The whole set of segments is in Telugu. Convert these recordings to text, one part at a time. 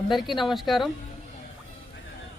అందరికీ నమస్కారం.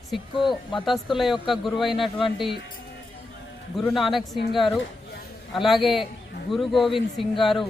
సిక్కు మతస్థుల యొక్క గురువైనటువంటి గురు నానక్ సింగ్ గారు అలాగే గురు గోవింద్ సింగ్ గారు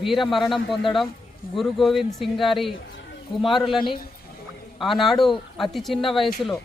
వీర మరణం పొందడం గురు గోవింద్ సింగ్ గారి కుమారులని ఆనాడు అతి చిన్న వయసులో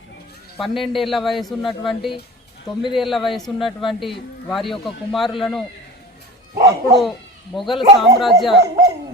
పన్నెండేళ్ళ వయసు ఉన్నటువంటి తొమ్మిదేళ్ళ వయసు ఉన్నటువంటి వారి యొక్క కుమారులను అప్పుడు మొఘల్ సామ్రాజ్య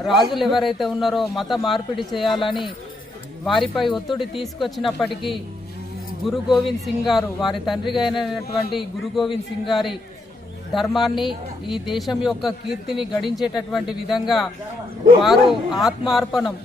రాజులు ఎవరైతే ఉన్నారో మత మార్పిడి చేయాలని వారిపై ఒత్తిడి తీసుకొచ్చినప్పటికీ గురు గోవింద్ సింగ్ గారు వారి తండ్రిగా అయినటువంటి గురు గోవింద్ సింగ్ గారి ధర్మాన్ని ఈ దేశం యొక్క కీర్తిని గడించేటటువంటి విధంగా వారు ఆత్మార్పణం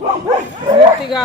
పూర్తిగా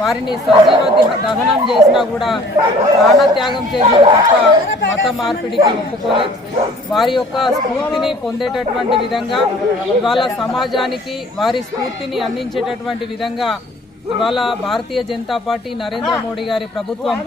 వారిని సజీవ దహనం చేసినా కూడా ప్రాణత్యాగం చేసిన తప్ప మత మార్పిడికి ఒప్పుకోలేదు. వారి యొక్క స్ఫూర్తిని పొందేటటువంటి విధంగా ఇవాళ సమాజానికి వారి స్ఫూర్తిని అందించేటటువంటి విధంగా ఇవాళ భారతీయ జనతా పార్టీ నరేంద్ర మోడీ గారి ప్రభుత్వం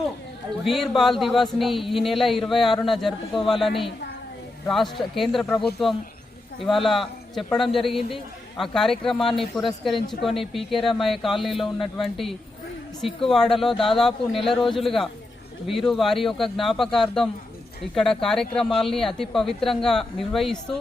వీర్ బాల్ దివస్ని ఈ నెల ఇరవై ఆరున జరుపుకోవాలని రాష్ట్ర కేంద్ర ప్రభుత్వం ఇవాళ చెప్పడం జరిగింది. ఆ కార్యక్రమాన్ని పురస్కరించుకొని పీకేరామయ్య కాలనీలో ఉన్నటువంటి సిక్కువాడలో దాదాపు నెల రోజులుగా వీరు వారి యొక్క జ్ఞాపకార్థం ఇక్కడ కార్యక్రమాల్ని అతి పవిత్రంగా నిర్వహిస్తూ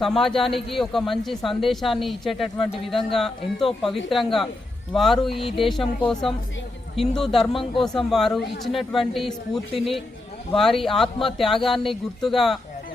సమాజానికి ఒక మంచి సందేశాన్ని ఇచ్చేటటువంటి విధంగా ఎంతో పవిత్రంగా వారు ఈ దేశం కోసం హిందూ ధర్మం కోసం వారు ఇచ్చినటువంటి స్ఫూర్తిని వారి ఆత్మ త్యాగాన్ని గుర్తుగా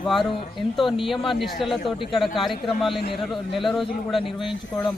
వారు ఎంతో నియమ నిష్టలతోటి ఇక్కడ కార్యక్రమాలని నెల నెల రోజులు కూడా నిర్వహించుకోవడం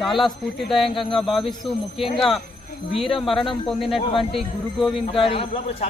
చాలా స్ఫూర్తిదాయకంగా భావిస్తూ ముఖ్యంగా వీర మరణం పొందినటువంటి గురు గోవింద్ గారి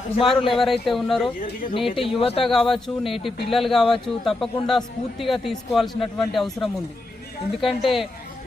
కుమారులు ఎవరైతే ఉన్నారో నేటి యువత కావచ్చు నేటి పిల్లలు కావచ్చు తప్పకుండా స్ఫూర్తిగా తీసుకోవాల్సినటువంటి అవసరం ఉంది. ఎందుకంటే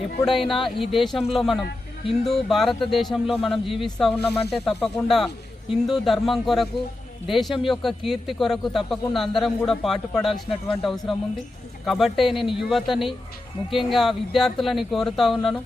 ఎప్పుడైనా ఈ దేశంలో మనం హిందూ భారతదేశంలో మనం జీవిస్తూ ఉన్నామంటే తప్పకుండా హిందూ ధర్మం కొరకు దేశం యొక్క కీర్తి కొరకు తప్పకుండా అందరం కూడా పాటుపడాల్సినటువంటి అవసరం ఉంది. కాబట్టే నేను యువతని ముఖ్యంగా విద్యార్థులని కోరుతా ఉన్నాను.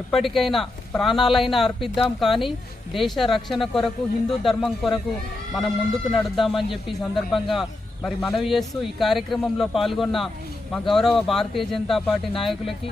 ఎప్పటికైనా ప్రాణాలైనా అర్పిద్దాం కానీ దేశ రక్షణ కొరకు హిందూ ధర్మం కొరకు మనం ముందుకు నడుద్దామని చెప్పి సందర్భంగా మరి మనవి చేస్తూ ఈ కార్యక్రమంలో పాల్గొన్న మా గౌరవ భారతీయ జనతా పార్టీ నాయకులకి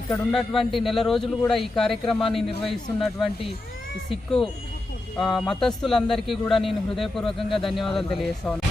ఇక్కడ ఉన్నటువంటి నెల రోజులు కూడా ఈ కార్యక్రమాన్ని నిర్వహిస్తున్నటువంటి సిక్కు మతస్థులందరికీ కూడా నేను హృదయపూర్వకంగా ధన్యవాదాలు తెలియజేస్తా